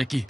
จ็กกี้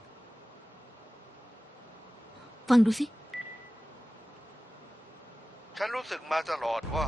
ฟังดูสิ ฉันรู้สึกมาตลอดว่า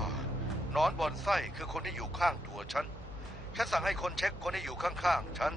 นอนบอนไส้คือคนที่อยู่ข้างตัวฉัน ฉันสั่งให้คนเช็คคนที่อยู่ข้างๆฉัน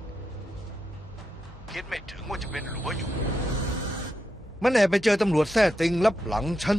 คิดไม่ถึงว่าจะเป็นหลัวอยู่ มันแอบไปเจอตำรวจแท้ติงลับหลังฉัน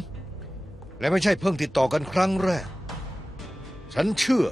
และไม่ใช่เพิ่งติดต่อกันครั้งแรก ฉันเชื่อ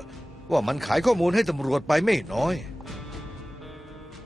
ว่ามันขายข้อมูลให้ตำรวจไปไม่น้อย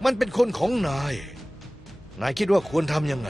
มันเป็นคนของนาย นายคิดว่าควรทำยังไง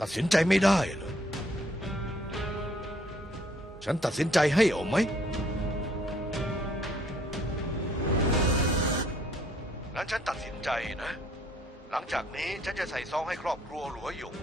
ตัดสินใจไม่ได้เหรอ ฉันตัดสินใจให้เอาไหม งั้นฉันตัดสินใจนะ หลังจากนี้ฉันจะใส่ซองให้ครอบครัวหลัวหยง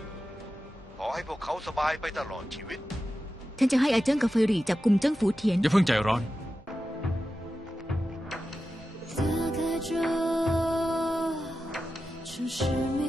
ขอให้พวกเขาสบายไปตลอดชีวิต ฉันจะให้อาเจิ้งกับเฟยหรี่จับกลุ่มเจิ้งฝูเทียน อย่าเพิ่งใจร้อน 只是你